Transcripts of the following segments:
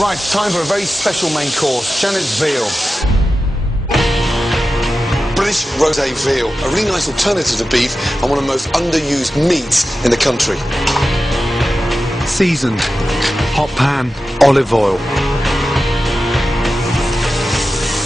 Right, time for a very special main course, Janet's veal. British rosé veal, a really nice alternative to beef and one of the most underused meats in the country. Seasoned. Hot pan. Olive oil.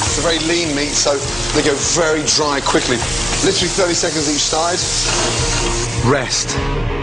It's a very lean meat, so they go very dry quickly. Literally 30 seconds each side. Rest.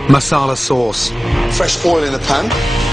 Marsala sauce. Fresh oil in the pan.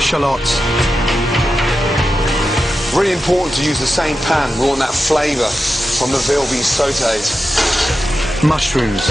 Shallots. Really important to use the same pan. We want that flavour from the veal being sautéed. Mushrooms.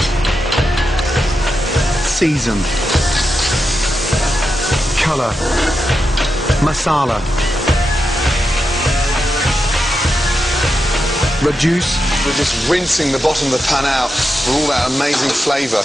Season. Colour. Marsala. Reduce. We're just rinsing the bottom of the pan out for all that amazing flavour.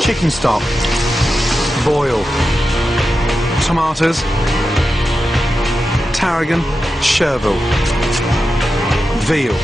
Chicken stock. Boil. Tomatoes. Tarragon. Chervil. Veal.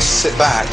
Sit back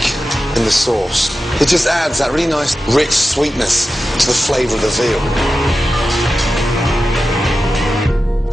in the sauce. It just adds that really nice, rich sweetness to the flavour of the veal.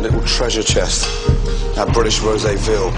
Little treasure chest. That British rosé veal.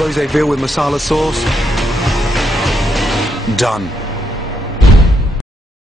Rosé veal with marsala sauce. Done.